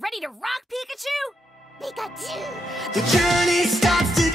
Ready to rock, Pikachu? Pikachu! The journey starts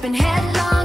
tripping headlong.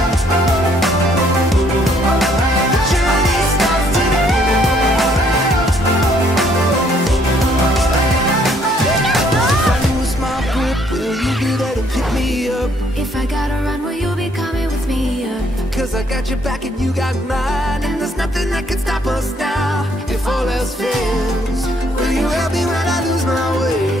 Will you be there to pick me up? If I gotta run, will you be coming with me up? Cause I got your back and you got mine And there's nothing that can stop us now If all else fails Will you help me when I lose my way?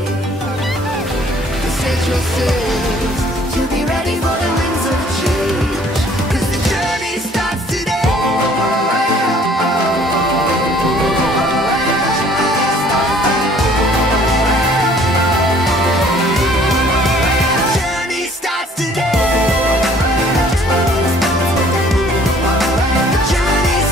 This ain't your sin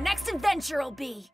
our next adventure will be.